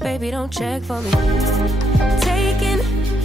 baby, don't check for me. Taking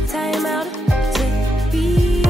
time out to be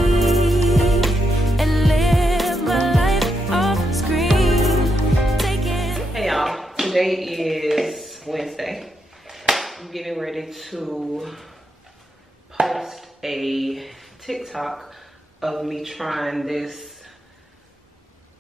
and live my life off screen. Taking. Hey y'all, today is Wednesday. I'm getting ready to post a TikTok of me trying this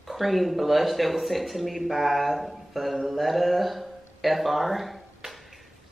cream blush that was sent to me by Valletta FR.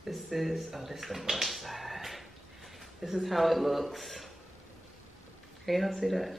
This is, oh, this is the blush side. This is how it looks. Can y'all see that?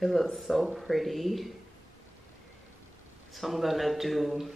It looks so pretty. So I'm gonna do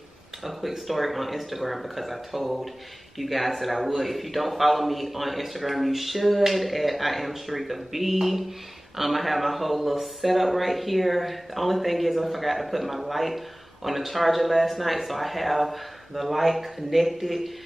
a quick story on Instagram because I told you guys that I would. If you don't follow me on Instagram, you should at I am Sherika B. Um, I have my whole little setup right here. The only thing is I forgot to put my light on the charger last night. So I have the light connected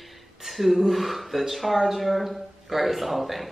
to the charger. Or it's the whole thing.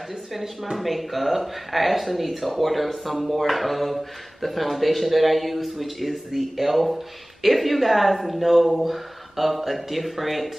I just finished my makeup. I actually need to order some more of the foundation that I use, which is the e.l.f. If you guys know of a different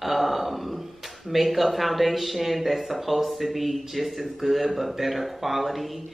um, makeup foundation that's supposed to be just as good but better quality,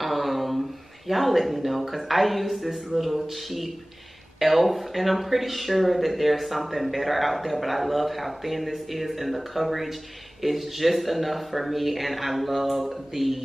um, y'all let me know because I use this little cheap elf and i'm pretty sure that there's something better out there but i love how thin this is and the coverage is just enough for me and i love the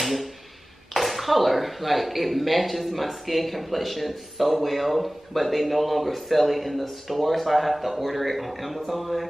color. Like it matches my skin complexion so well but they no longer sell it in the store so i have to order it on amazon.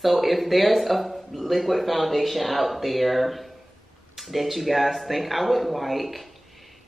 So if there's a liquid foundation out there that you guys think i would like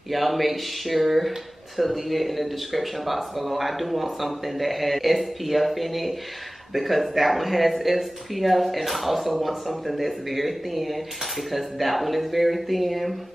y'all make sure to leave it in the description box below. I do want something that has SPF in it because that one has SPF and I also want something that's very thin because that one is very thin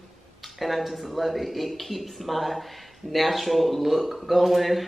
and I just love it. It keeps my natural look going,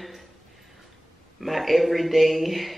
my everyday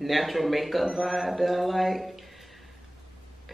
natural makeup vibe that I like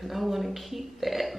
and I want to keep that.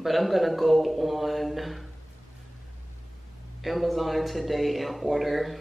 But I'm gonna go on Amazon today and order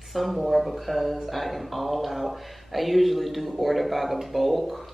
some more because I am all out. I usually do order by the bulk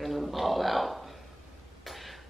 and I'm all out.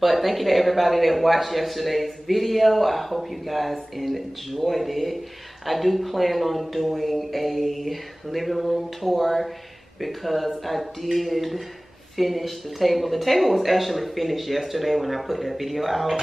But thank you to everybody that watched yesterday's video. I hope you guys enjoyed it. I do plan on doing a living room tour because I did finish the table. The table was actually finished yesterday when I put that video out.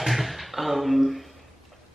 Um,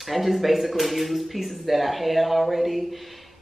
I just basically used pieces that I had already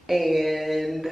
and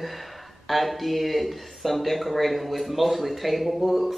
I did some decorating with mostly table books.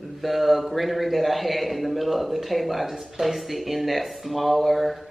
The greenery that I had in the middle of the table, I just placed it in that smaller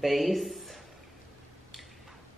vase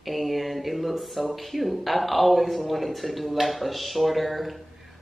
and it looks so cute. I've always wanted to do like a shorter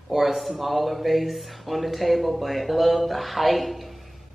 or a smaller vase on the table, but I love the height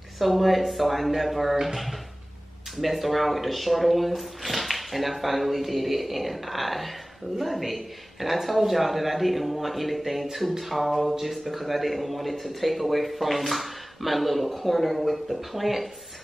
so much, so I never messed around with the shorter ones and I finally did it and I love it. And I told y'all that I didn't want anything too tall just because I didn't want it to take away from my little corner with the plants.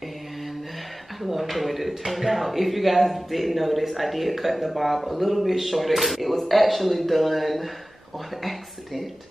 And I love the way that it turned out. If you guys didn't notice, I did cut the bob a little bit shorter. It was actually done on accident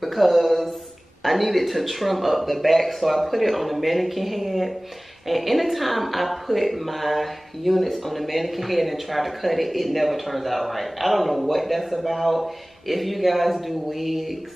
because I needed to trim up the back, so I put it on a mannequin head. And anytime I put my units on the mannequin head and try to cut it, it never turns out right. I don't know what that's about. If you guys do wigs,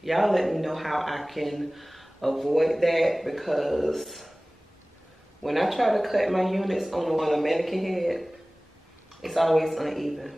y'all let me know how I can avoid that because when I try to cut my units on a, on a mannequin head, it's always uneven.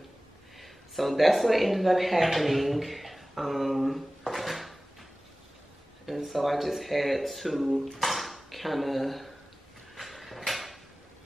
So that's what ended up happening. Um, and so I just had to kind of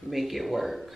make it work.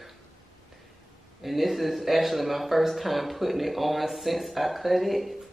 And this is actually my first time putting it on since I cut it.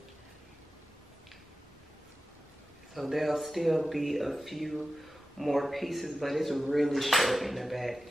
So there'll still be a few more pieces, but it's really short in the back.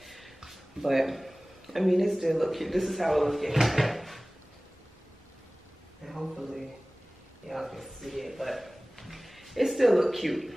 But, I mean, it still look cute. This is how it looks in the back. And hopefully y'all can see it, but it still look cute.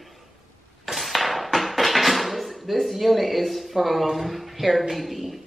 This, this unit is from Hair BB.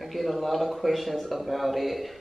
I get a lot of questions about it.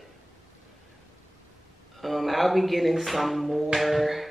Um, I'll be getting some more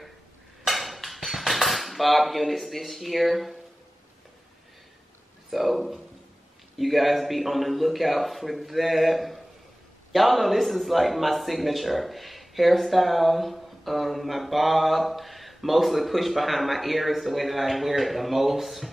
bob units this year. So you guys be on the lookout for that. Y'all know this is like my signature hairstyle. Um, my bob, mostly pushed behind my ears the way that I wear it the most.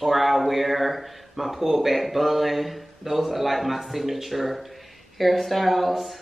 Or I wear my pullback bun. Those are like my signature hairstyles.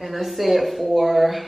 And I said for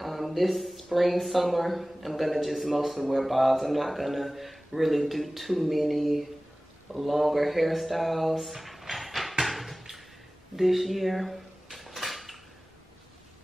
um, this spring, summer, I'm gonna just mostly wear bobs. I'm not gonna really do too many longer hairstyles this year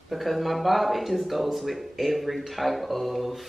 because my bob it just goes with every type of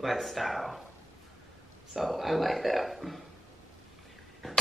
like style so I like that.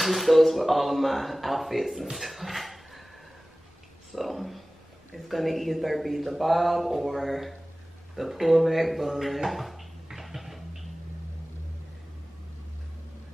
This goes with all of my outfits and stuff. So it's gonna either be the bob or the pullback bun.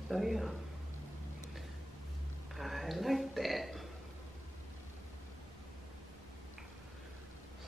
So yeah. I like that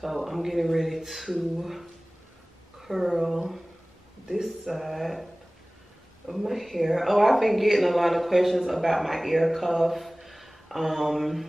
So I'm getting ready to curl this side of my hair. Oh, I've been getting a lot of questions about my ear cuff. Um,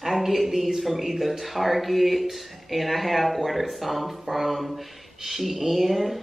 I get these from either Target and I have ordered some from Shein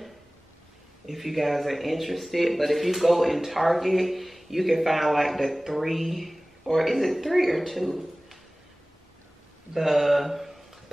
if you guys are interested. But if you go in Target, you can find like the three, or is it three or two? The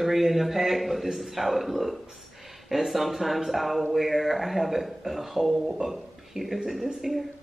three in a pack, but this is how it looks. And sometimes I'll wear, I have a, a hole up here. Is it this here?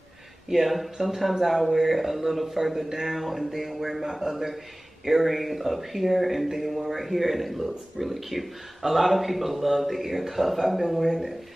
Yeah, sometimes I'll wear it a little further down and then wear my other earring up here and then one right here and it looks really cute. A lot of people love the ear cuff. I've been wearing it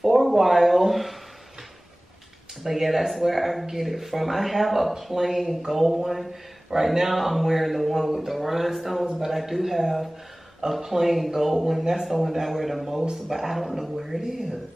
for a while. But yeah, that's where I get it from. I have a plain gold one Right now I'm wearing the one with the rhinestones, but I do have a plain gold one. That's the one that I wear the most, but I don't know where it is.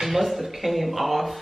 It must have came off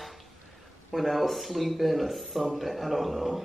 when I was sleeping or something. I don't know.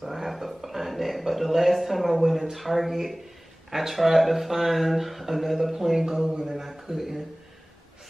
So I have to find that. But the last time I went in Target, I tried to find another plain gold one and I couldn't.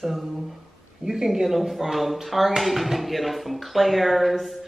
So you can get them from Target, you can get them from Claire's,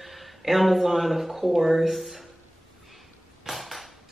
Amazon, of course.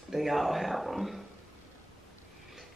They all have them.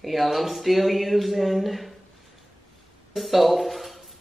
Y'all, I'm still using the soap.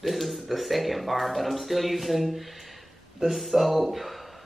This is the second bar, but I'm still using the soap.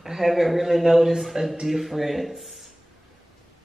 I haven't really noticed a difference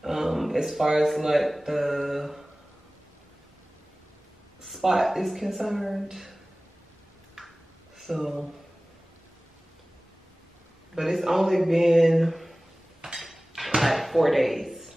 um, as far as like the spot is concerned. So, but it's only been like four days,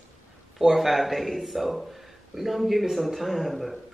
four or five days. So we're gonna give it some time, but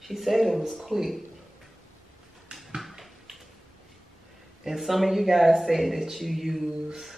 she said it was quick. And some of you guys say that you use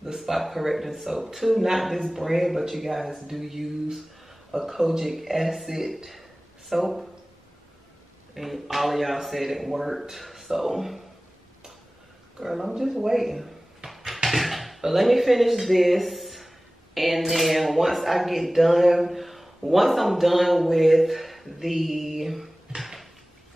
the spot correcting soap too. Not this brand, but you guys do use a kojic acid soap and all of y'all said it worked. So, girl, I'm just waiting. But let me finish this. And then once I get done, once I'm done with the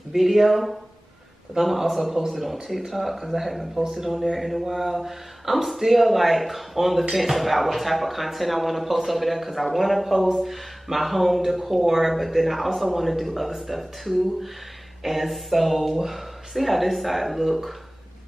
video, because I'm also post it on TikTok because I haven't posted on there in a while. I'm still like on the fence about what type of content I want to post over there because I want to post my home decor, but then I also want to do other stuff too. And so, see how this side look?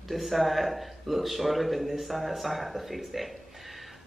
This side looks shorter than this side, so I have to fix that.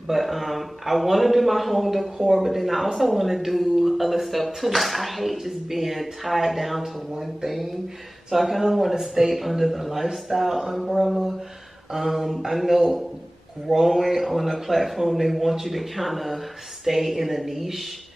But um, I want to do my home decor, but then I also want to do other stuff too. I hate just being tied down to one thing. So I kind of want to stay under the lifestyle umbrella. Um, I know growing on a platform, they want you to kind of stay in a niche,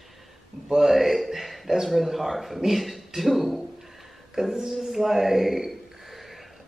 but that's really hard for me to do. Cause it's just like,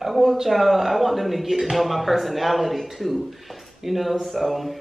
I want y'all, I want them to get to know my personality too, you know, so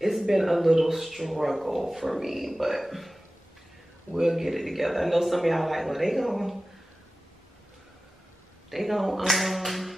it's been a little struggle for me, but we'll get it together. I know some of y'all like, well, they gonna, they gonna um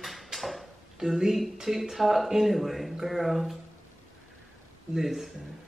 delete TikTok anyway, girl. Listen.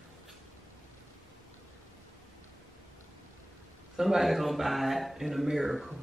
Somebody gonna buy it in a miracle.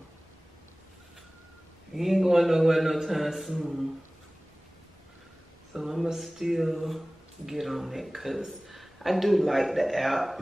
You ain't going nowhere no time soon. So I'ma still get on it because I do like the app.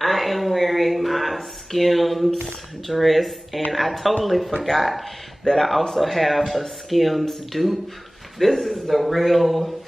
I am wearing my Skims dress and I totally forgot that I also have a Skims dupe. This is the real,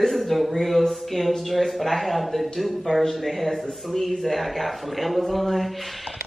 this is the real Skims dress, but I have the dupe version that has the sleeves that I got from Amazon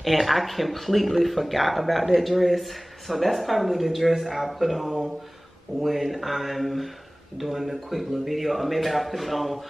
and I completely forgot about that dress. So that's probably the dress I'll put on when I'm doing the quick little video or maybe I'll put it on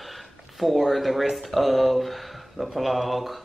for the rest of the vlog.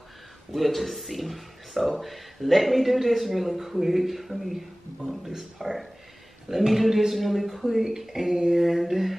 We'll just see. So let me do this really quick. Let me bump this part. Let me do this really quick and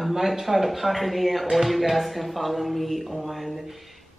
I might try to pop it in or you guys can follow me on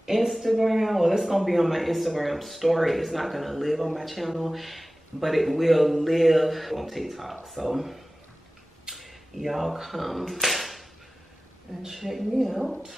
Instagram well it's gonna be on my Instagram story it's not gonna live on my channel but it will live on TikTok so y'all come and check me out.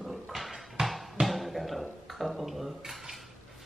Look? I got a couple of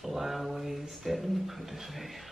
flyaways that let me put this way.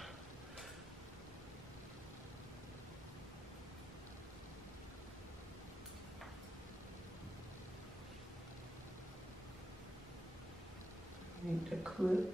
Need.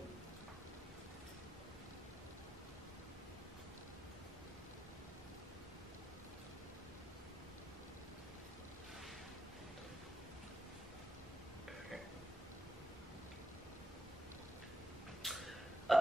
Uh,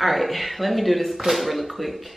all right, let me do this clip really quick.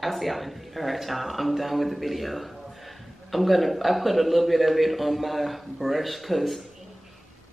I'll see y'all in All right, y'all, I'm done with the video. I'm gonna, I put a little bit of it on my brush because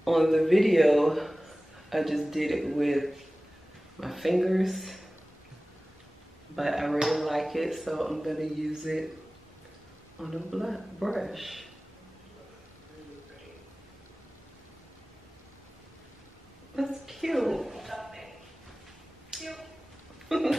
on the video, I just did it with my fingers, but I really like it, so I'm gonna use it on a black brush. That's cute. Let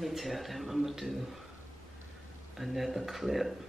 me tell them I'm gonna do another clip.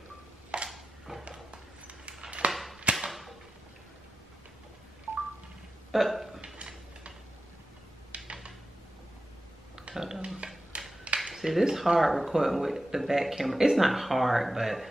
See, this hard recording with the back camera. It's not hard, but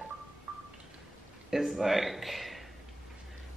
it's like,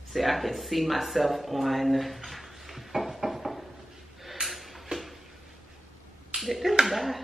see, I can see myself on Did this die?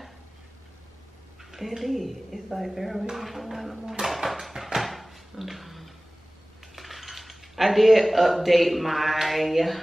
It did. It's like no more. Mm-hmm. I did update my.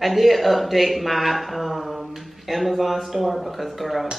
I did update my um, Amazon store because, girl,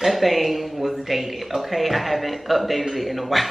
that thing was dated. Okay, I haven't updated it in a while.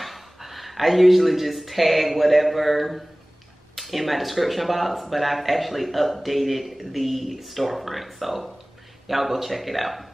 I usually just tag whatever in my description box, but I've actually updated the storefront. So y'all go check it out.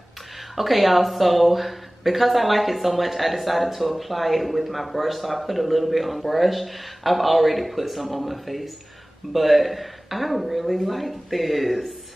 Okay, y'all, so because I like it so much, I decided to apply it with my brush. So I put a little bit on brush. I've already put some on my face, but I really like this.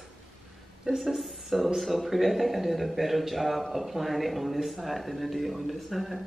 This is so, so pretty. I think I did a better job applying it on this side than I did on this side.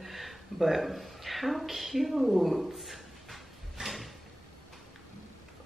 But how cute.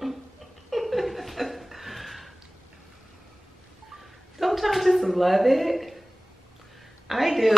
Don't y'all just love it? I do.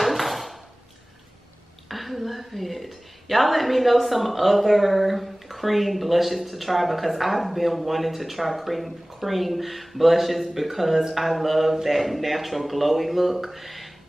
I love it. Y'all let me know some other cream blushes to try because I've been wanting to try cream cream blushes because I love that natural glowy look.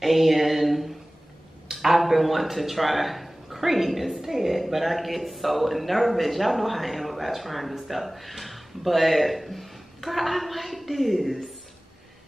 And I've been wanting to try cream instead but I get so nervous. Y'all know how I am about trying this stuff. But girl I like this.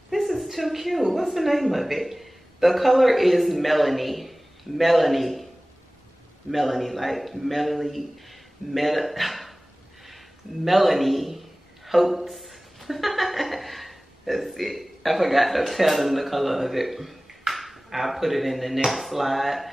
This is too cute. What's the name of it? The color is Melanie. Melanie. Melanie like Melanie Mel Melanie Hopes that's it I forgot to tell them the color of it I'll put it in the next slide.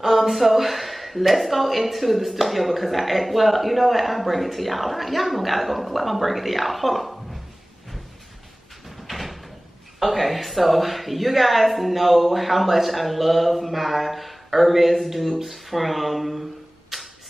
Um, so let's go into the studio because I, well, you know what? I'll bring it to y'all. Y'all don't gotta go, I'm gonna bring it to y'all. Hold on. Okay, so you guys know how much I love my Hermes dupes from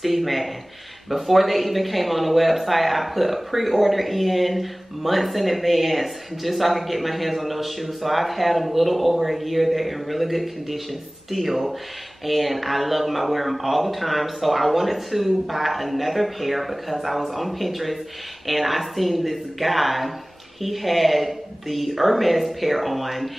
Steve Madden. Before they even came on the website, I put a pre-order in months in advance just so I could get my hands on those shoes. So I've had them a little over a year. They're in really good condition still. And I love them. I wear them all the time. So I wanted to buy another pair because I was on Pinterest and I seen this guy he had the Hermes pair on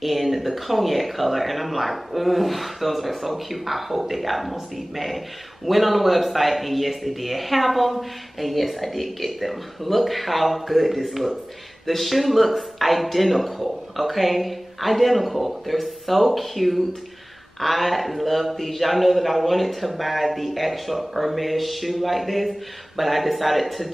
in the cognac color and I'm like, ooh, those are so cute. I hope they got on Steve Madden. Went on the website and yes, they did have them and yes, I did get them. Look how good this looks. The shoe looks identical, okay? Identical. They're so cute. I love these. Y'all know that I wanted to buy the actual Hermes shoe like this, but I decided to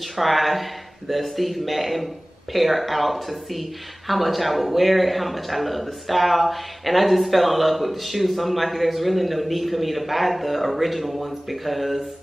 try the Steve Madden pair out to see how much I would wear it, how much I love the style. And I just fell in love with the shoes. So I'm like, there's really no need for me to buy the original ones because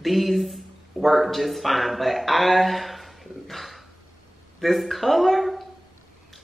these work just fine. But I, this color,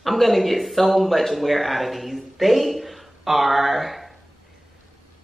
I'm gonna get so much wear out of these. They are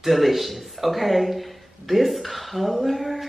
delicious, okay? This color,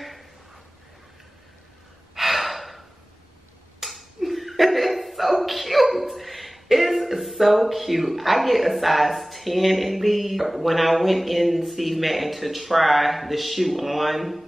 so cute. It's so cute. I get a size 10 in these. When I went in Steve Madden to try the shoe on,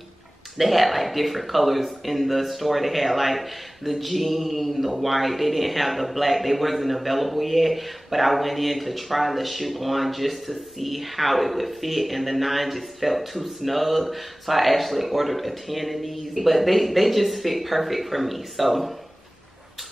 they had like different colors in the store. They had like the jean, the white. They didn't have the black. They wasn't available yet. But I went in to try the shoe on just to see how it would fit. And the nine just felt too snug. So I actually ordered a 10 in these. But they, they just fit perfect for me. So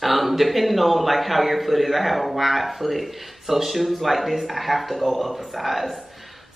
um, depending on like how your foot is, I have a wide foot. So shoes like this, I have to go up a size.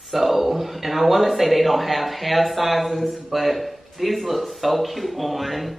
So, and I want to say they don't have half sizes, but these look so cute on.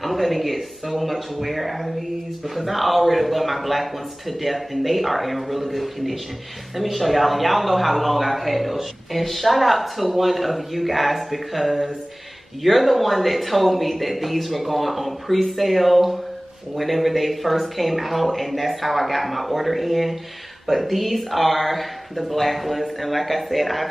I'm gonna get so much wear out of these because I already wear my black ones to death and they are in really good condition. Let me show y'all y'all know how long I've had those. And shout out to one of you guys because you're the one that told me that these were going on pre-sale whenever they first came out and that's how I got my order in. But these are the black ones and like I said, I've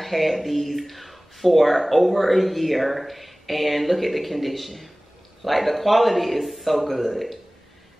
had these for over a year and look at the condition. Like the quality is so good.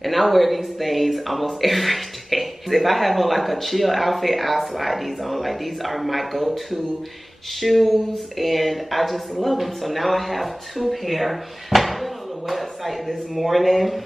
And I wear these things almost every day. If I have on like a chill outfit, I'll slide these on. Like these are my go-to shoes and I just love them. So now I have two pair. I went on the website this morning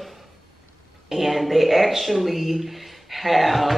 and they actually have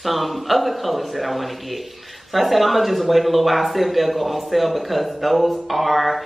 some other colors that I want to get. So I said I'm gonna just wait a little while, see if they'll go on sale because those are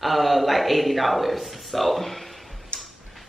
uh, like $80. So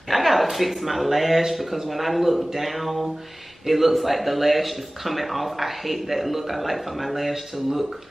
I gotta fix my lash because when I look down, it looks like the lash is coming off. I hate that look. I like for my lash to look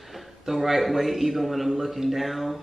the right way even when I'm looking down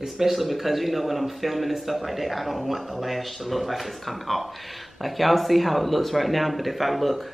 especially because you know when I'm filming and stuff like that I don't want the lash to look like it's coming off. Like y'all see how it looks right now but if I look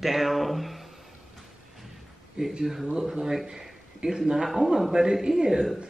down it just looks like it's not on but it is.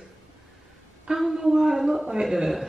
I don't know why it looked like that.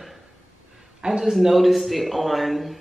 I just noticed it on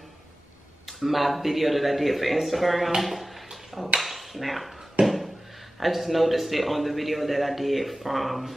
my video that I did for Instagram. Oh snap. I just noticed it on the video that I did from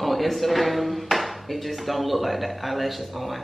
on Instagram, it just don't look like that eyelashes on.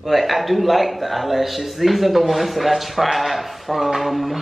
But I do like the eyelashes. These are the ones that I tried from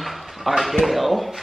Ardell.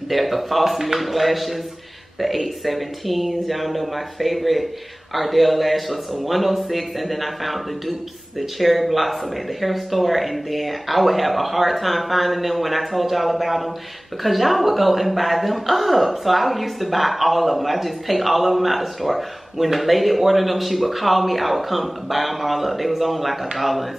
They're the false mink lashes, the 817s. Y'all know my favorite Ardell lash was a 106 and then I found the dupes, the cherry blossom at the hair store and then I would have a hard time finding them when I told y'all about them because y'all would go and buy them up. So I used to buy all of them. I just take all of them out of the store. When the lady ordered them, she would call me. I would come buy them all up. They was only like a dollar and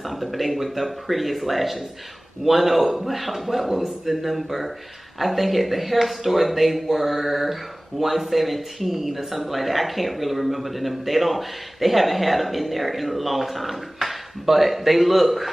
something, but they were the prettiest lashes. One oh, what, what was the number? I think at the hair store they were 117 or something like that. I can't really remember the number. They don't, they haven't had them in there in a long time. But they look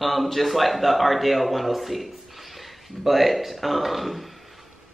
um, just like the Ardell 106. But um,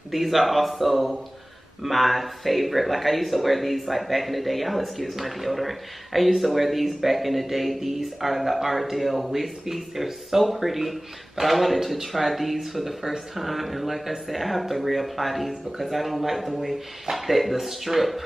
these are also my favorite. Like I used to wear these like back in the day. Y'all excuse my deodorant. I used to wear these back in the day. These are the Ardell Wispies. They're so pretty. But I wanted to try these for the first time. And like I said, I have to reapply these because I don't like the way that the strip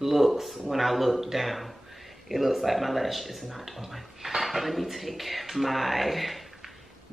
looks when I look down. It looks like my lash is not on. Let me take my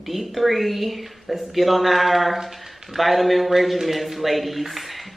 D3. Let's get on our vitamin regimens, ladies.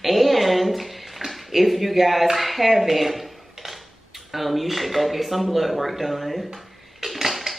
And if you guys haven't, um, you should go get some blood work done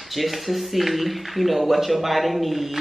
just to see, you know, what your body need,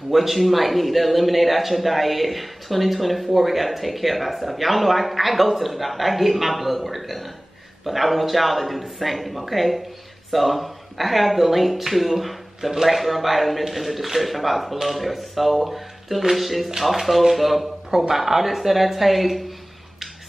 what you might need to eliminate out your diet. 2024, we gotta take care of ourselves. Y'all know I, I go to the doctor, I get my blood work done, but I want y'all to do the same, okay? So I have the link to the Black Girl Vitamins in the description box below. They're so delicious. Also the probiotics that I take,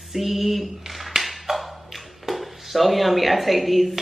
seed, so yummy. I take these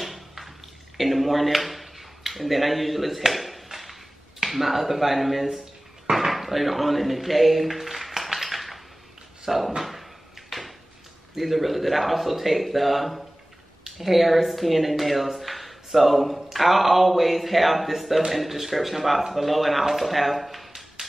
in the morning and then I usually take my other vitamins later on in the day. So these are really good. I also take the hair, skin, and nails. So I'll always have this stuff in the description box below and I also have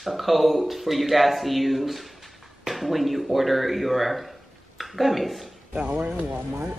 a code for you guys to use when you order your gummies. Dollar in Walmart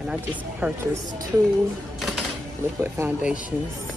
and I just purchased two liquid foundations,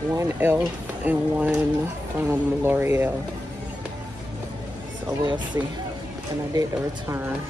one e.l.f. and one from L'Oreal. So we'll see. And I did the return.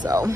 So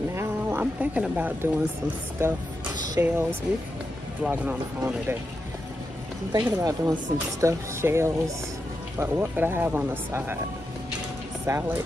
now I'm thinking about doing some stuff shells. We're vlogging on the phone today. I'm thinking about doing some stuffed shells. But what could I have on the side? Salad.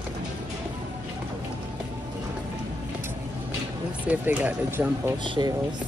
Let's see if they got the jumbo shells.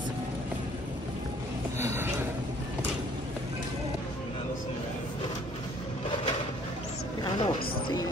I don't see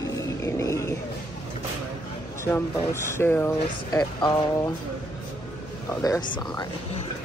any jumbo shells at all. Oh, there's some right here.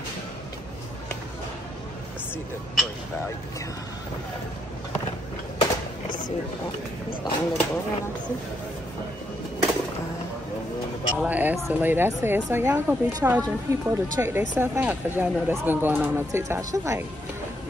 Let's see the Let's see, it's the only I see. All I asked the lady, I said, so y'all gonna be charging people to check their stuff out? Cause y'all know that's been going on on TikTok. She's like,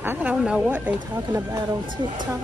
I don't know what they talking about on TikTok.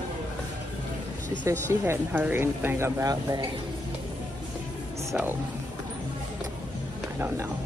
She said she hadn't heard anything about that. So, I don't know.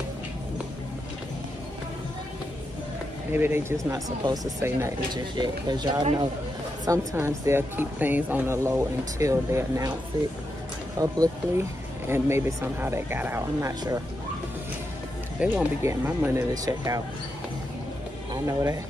Maybe they just not supposed to say nothing just yet. Because y'all know sometimes they'll keep things on the low until they announce it publicly. And maybe somehow that got out. I'm not sure. They're going to be getting my money to check out. I know that.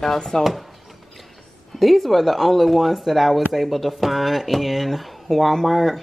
Uh, also, these were the only ones that I was able to find in Walmart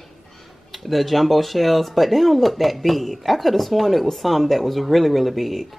the jumbo shells, but they don't look that big. I could have sworn it was some that was really, really big.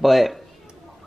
But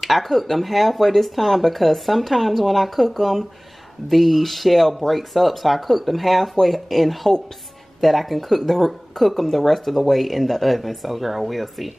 I cooked them halfway this time because sometimes when I cook them, the shell breaks up. So I cooked them halfway in hopes that I can cook the cook them the rest of the way in the oven. So girl, we'll see.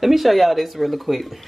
Let me show y'all this really quick.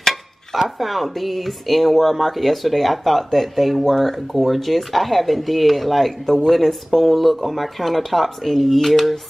I found these in World Market yesterday. I thought that they were gorgeous. I haven't did like the wooden spoon look on my countertops in years.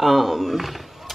Um,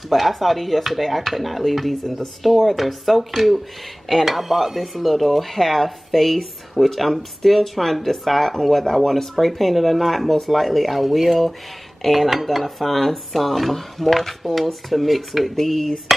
but I saw these yesterday. I could not leave these in the store. They're so cute. And I bought this little half face, which I'm still trying to decide on whether I want to spray paint it or not. Most likely I will. And I'm going to find some more spoons to mix with these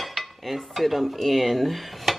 and sit them in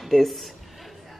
this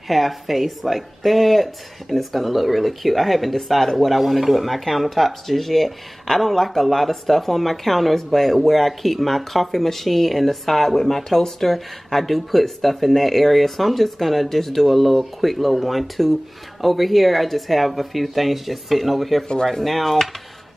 half face like that and it's gonna look really cute. I haven't decided what i want to do with my countertops just yet. I don't like a lot of stuff on my counters but where i keep my coffee machine and the side with my toaster i do put stuff in that area. So i'm just gonna just do a little quick little one two over here i just have a few things just sitting over here for right now.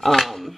Um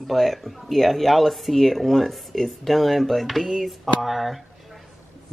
but yeah y'all will see it once it's done but these are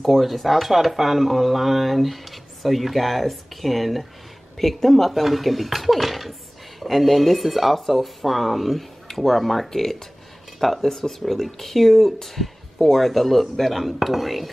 gorgeous. I'll try to find them online so you guys can pick them up and we can be twins. And then this is also from World Market. Thought this was really cute for the look that I'm doing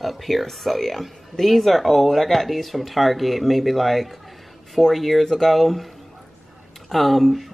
up here. So yeah, these are old. I got these from Target maybe like four years ago. Um,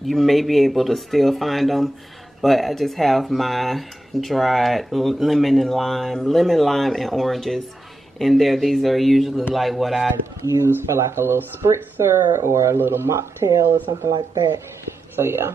you may be able to still find them, but I just have my dried lemon and lime, lemon, lime, and oranges in there. These are usually like what I use for like a little spritzer or a little mocktail or something like that. So yeah,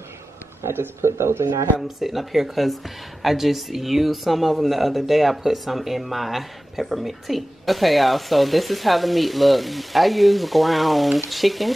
I just put those in there. I have them sitting up here because I just used some of them the other day. I put some in my peppermint tea. Okay, y'all, so this is how the meat look. I use ground chicken.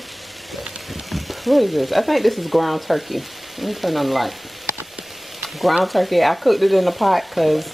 What is this? I think this is ground turkey. Let me turn on the light. Ground turkey. I cooked it in a pot because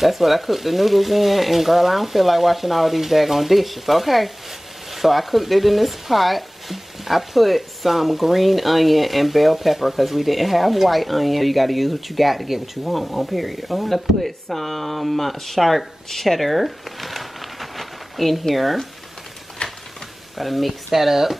that's what I cooked the noodles in. And girl, I don't feel like washing all these daggone dishes, okay? So I cooked it in this pot. I put some green onion and bell pepper because we didn't have white onion. You got to use what you got to get what you want on period. I'm going to put some sharp cheddar in here. Got to mix that up.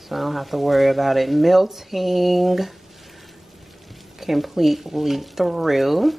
So I don't have to worry about it melting completely through.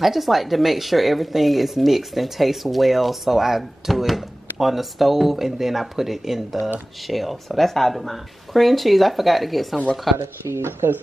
I just like to make sure everything is mixed and tastes well. So I do it on the stove and then I put it in the shell. So that's how I do mine. Cream cheese, I forgot to get some ricotta cheese because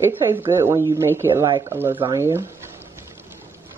it tastes good when you make it like a lasagna.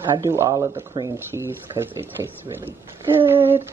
I do all of the cream cheese because it tastes really good.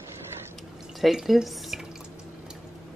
Take this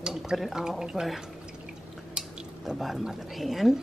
and put it all over the bottom of the pan.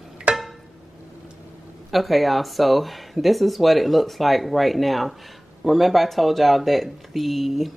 Okay, y'all, so this is what it looks like right now. Remember I told y'all that the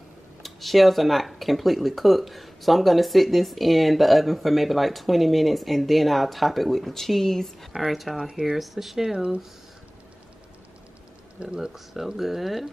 shells are not completely cooked. So I'm going to sit this in the oven for maybe like 20 minutes and then I'll top it with the cheese. All right, y'all, here's the shells. It looks so good.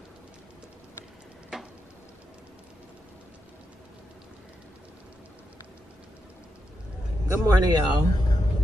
Good morning, y'all.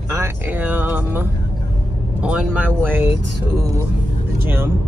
I am on my way to the gym.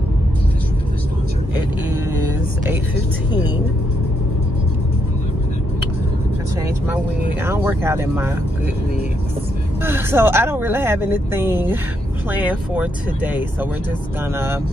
It is 8.15. I changed my wig. I don't work out in my good wigs. So I don't really have anything planned for today. So we're just gonna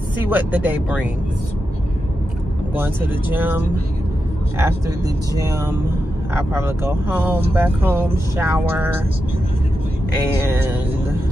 see what the day brings. I'm going to the gym. After the gym, I'll probably go home, back home, shower, and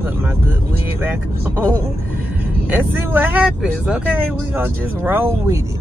put my good wig back on and see what happens, okay? we gonna just roll with it.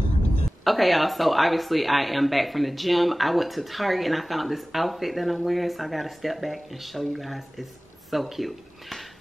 Okay, y'all, so obviously I am back from the gym. I went to Target and I found this outfit that I'm wearing, so I gotta step back and show you guys. It's so cute.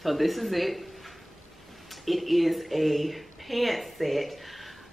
So this is it. It is a pant set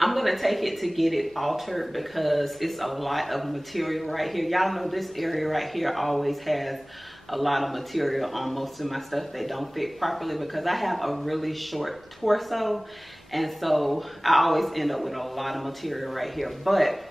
I'm gonna take it to get it altered because it's a lot of material right here. Y'all know this area right here always has a lot of material on most of my stuff that don't fit properly because I have a really short torso and so I always end up with a lot of material right here. But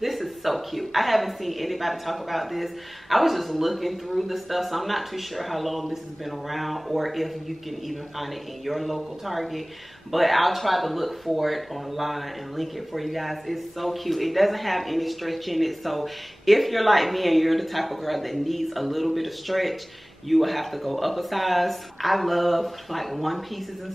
this is so cute. I haven't seen anybody talk about this. I was just looking through the stuff, so I'm not too sure how long this has been around or if you can even find it in your local Target. But I'll try to look for it online and link it for you guys. It's so cute. It doesn't have any stretch in it, so if you're like me and you're the type of girl that needs a little bit of stretch, you will have to go up a size. I love like one pieces and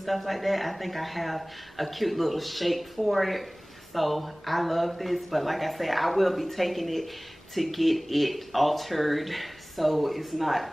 stuff like that. I think I have a cute little shape for it so I love this, but like I said, I will be taking it to get it altered so it's not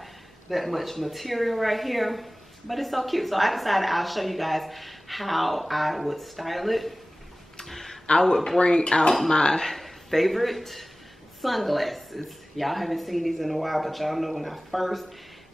that much material right here. But it's so cute. So I decided I'll show you guys how I would style it. I would bring out my favorite sunglasses. Y'all haven't seen these in a while, but y'all know when I first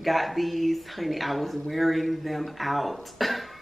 got these, honey, I was wearing them out.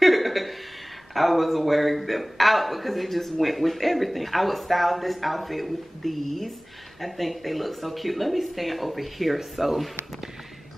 I was wearing them out because it just went with everything. I would style this outfit with these. I think they look so cute. Let me stand over here so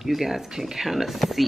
you guys can kind of see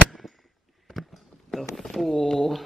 the full,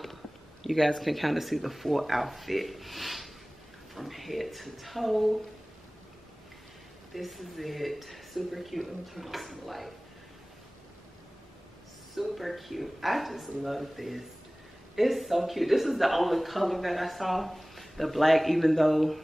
you guys can kind of see the full outfit from head to toe. This is it. Super cute. Let me turn on some light. Super cute. I just love this. It's so cute. This is the only color that I saw, the black, even though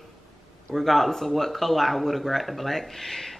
regardless of what color I would have grabbed the black.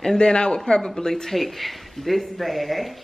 And then I would probably take this bag.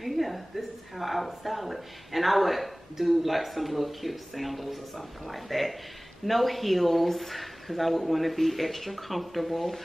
And yeah, this is how I would style it. And I would do like some little cute sandals or something like that. No heels, because I would want to be extra comfortable.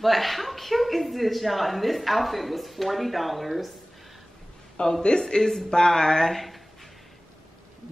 But how cute is this, y'all? And this outfit was $40. Oh, this is by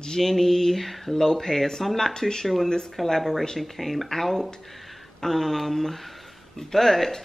Jenny Lopez. So I'm not too sure when this collaboration came out. Um, but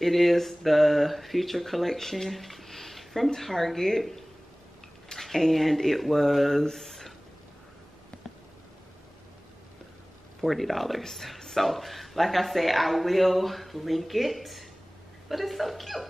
it is the Future Collective from Target. And it was $40. So like I said, I will link it, but it's so cute.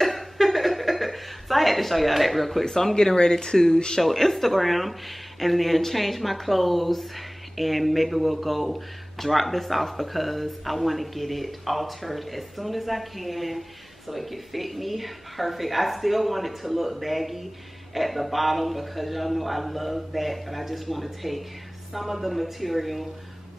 So I had to show y'all that real quick. So I'm getting ready to show Instagram and then change my clothes and maybe we'll go drop this off because I want to get it altered as soon as I can so it can fit me perfect. I still want it to look baggy at the bottom because y'all know I love that but I just want to take some of the material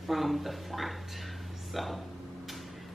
from the front. So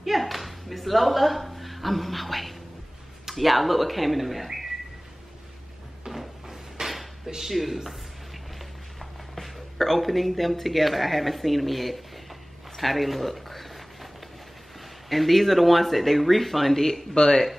yeah, Miss Lola, I'm on my way. Yeah, look what came in the mail. The shoes. We're opening them together. I haven't seen them yet. That's how they look. And these are the ones that they refunded, but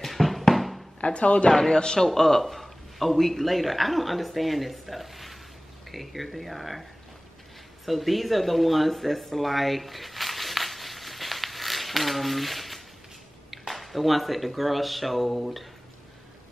I told y'all they'll show up a week later. I don't understand this stuff. Okay, here they are. So these are the ones that's like, um, the ones that the girl showed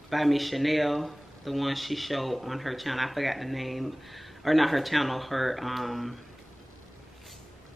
by me Chanel, the one she showed on her channel. I forgot the name or not her channel, her um,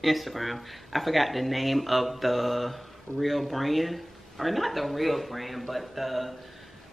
Instagram. I forgot the name of the real brand, or not the real brand, but the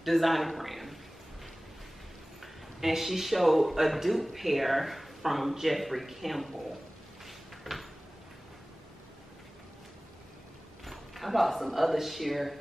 designer brand. And she showed a dupe pair from Jeffrey Campbell. I bought some other sheer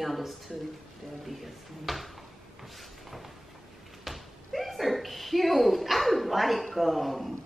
sandals too. They'll be soon. These are cute. I like them.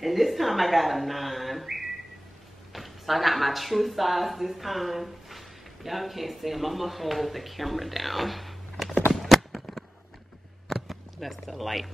And this time I got a nine. So I got my true size this time. Y'all can't see them. I'm gonna hold the camera down. That's the light.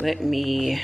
Let me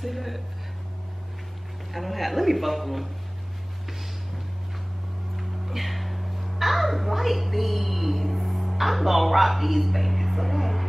Can y'all? I don't have, let me buckle them. I like these. I'm gonna rock these babies, okay?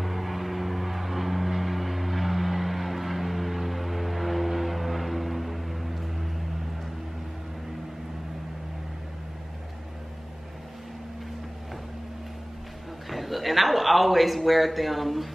Okay, look, and I will always wear them.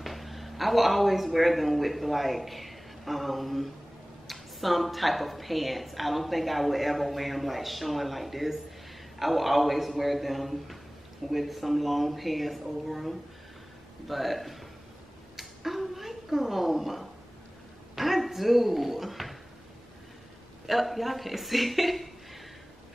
I will always wear them with like some type of pants. I don't think I would ever wear them like showing like this. I will always wear them with some long pants over them. But I like them. I do. Oh, Y'all can't see it.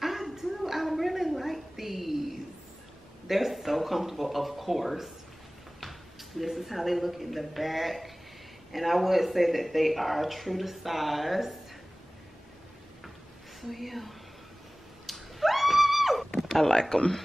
I do. I really like these. They're so comfortable, of course. This is how they look in the back. And I would say that they are true to size. So yeah. I like them.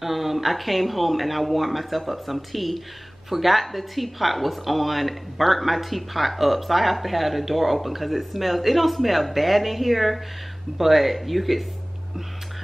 Um, I came home and I warmed myself up some tea. Forgot the teapot was on, burnt my teapot up. So I have to have the door open because it smells, it don't smell bad in here, but you could,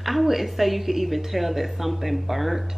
I wouldn't say you could even tell that something burnt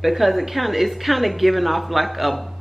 because it kind of, it's kind of giving off like a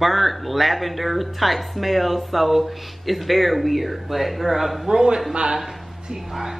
burnt lavender type smell. So it's very weird, but girl, I ruined my teapot.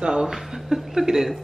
So look at this.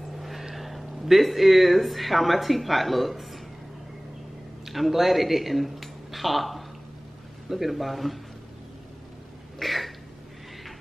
This is how my teapot looks. I'm glad it didn't pop. Look at the bottom.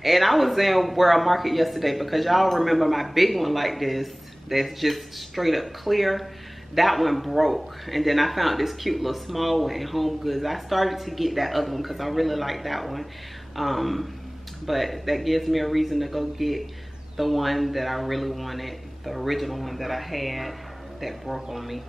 And I was in World Market yesterday because y'all remember my big one like this that's just straight up clear. That one broke. And then I found this cute little small one in Home Goods. I started to get that other one because I really like that one. Um, but that gives me a reason to go get the one that I really wanted, the original one that I had that broke on me.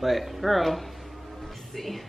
But girl, see,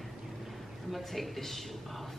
I'm gonna take this shoe off.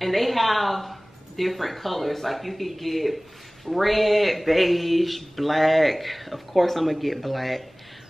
And they have different colors. Like you could get red, beige, black. Of course I'm gonna get black.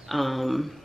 Um,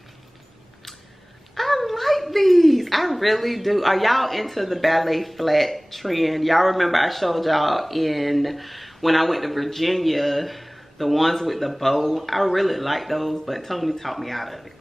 I like these. I really do. Are y'all into the ballet flat trend? Y'all remember I showed y'all in when I went to Virginia, the ones with the bow. I really like those, but Tony taught me out of it.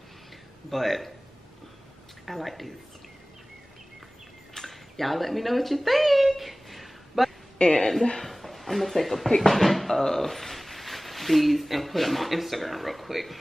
But I like these. Y'all let me know what you think. And I'm gonna take a picture of these and put them on Instagram real quick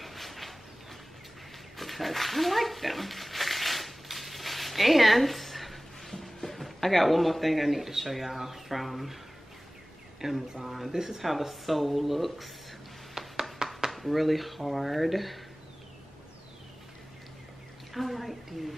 because I like them. And I got one more thing I need to show y'all from Amazon. This is how the sole looks. Really hard. I like these.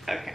Okay.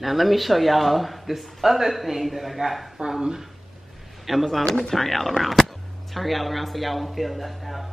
Now let me show y'all this other thing that I got from Amazon. Let me turn y'all around. Turn y'all around so y'all won't feel left out.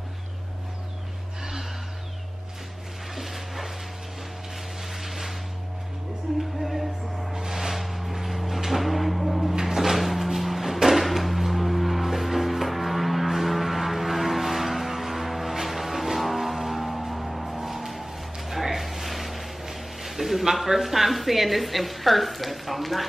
Is my first time seeing this in person, so I'm not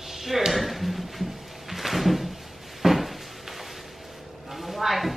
sure. I'm.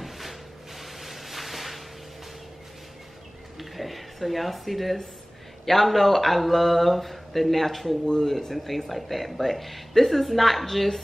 Okay, so y'all see this? Y'all know I love the natural woods and things like that, but this is not just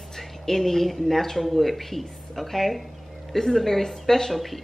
any natural wood piece, okay? This is a very special piece.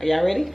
Are y'all ready?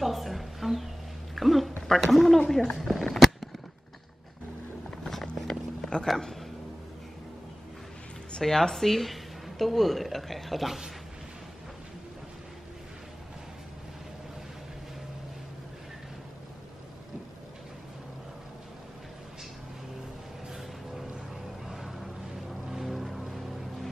Closer. Come, come on. Right, come on over here. Okay. So y'all see the wood. Okay, hold on.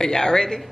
Are y'all ready?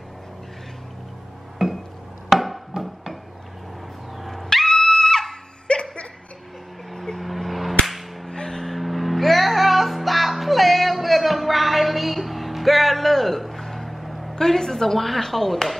Girl, this is a wine holder.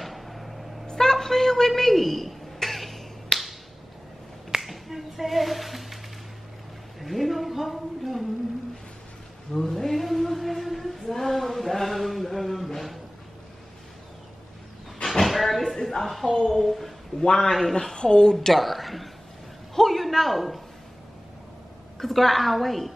Stop playing with me. Girl, this is a whole wine holder. Who you know? Cause girl, I'll wait.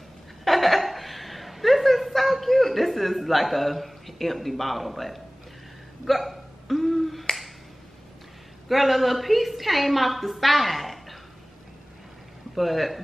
this is so cute. This is like a empty bottle, but girl, mm, girl, a little piece came off the side. But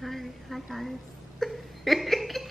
hi, hi guys.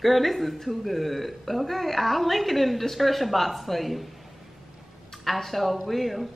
Girl, this is too good. Okay, I'll link it in the description box for you. I sure will.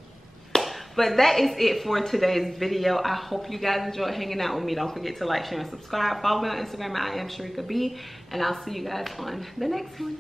But that is it for today's video. I hope you guys enjoyed hanging out with me. Don't forget to like, share, and subscribe. Follow me on Instagram I am Sherika B. And I'll see you guys on the next one.